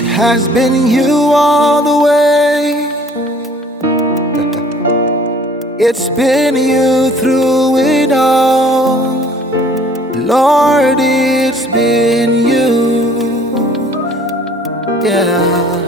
has been you all the way. It's been you through it all. Lord, it's been you. Yeah,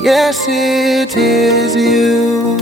yes, it is you.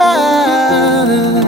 Ah,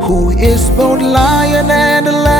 who is both lion and lamb?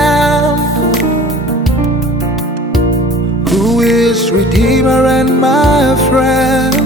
Who is redeemer and my friend?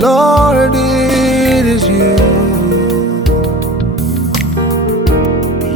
Lord, it is you.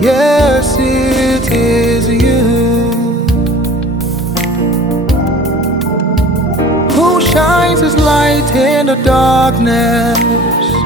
Yes, it is you. Who shines his light in the darkness?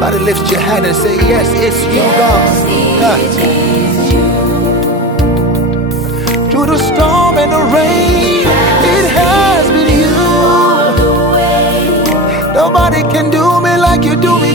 Somebody lift your hand and say, Yes, it's you, God. Ah. Through the storm and the rain, it has been you. Nobody can do me like you do me,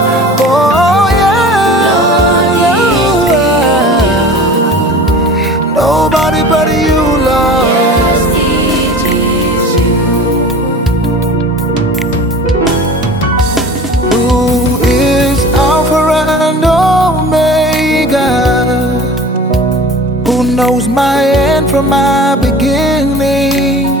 my end from my beginning?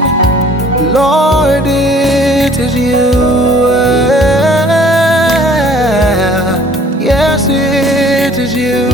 Lord, it is you. Yes, it is you.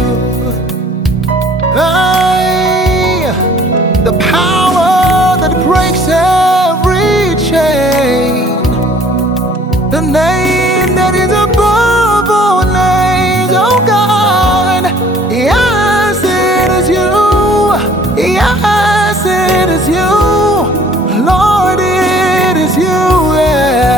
I, the power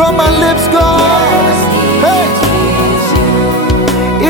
from my lips, God. Hey.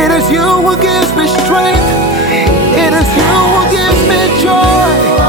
It is you who gives me strength. It is you who gives me joy.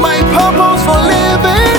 My purpose for living.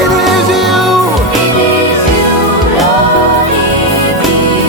It is you.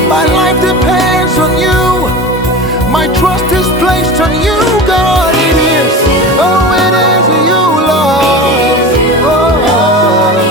My life depends on you. My trust is placed on you, God. It is. Oh, it is you, Lord. Oh.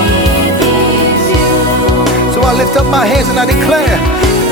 So I lift up my hands and I declare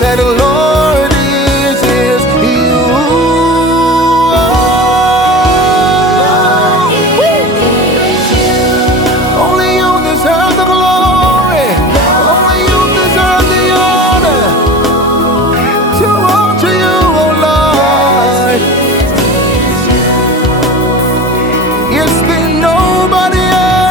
that the Lord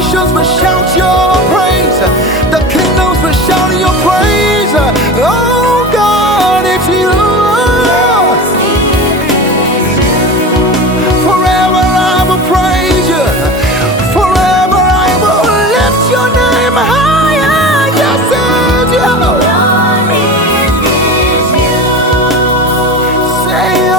nations will shout your praise. The king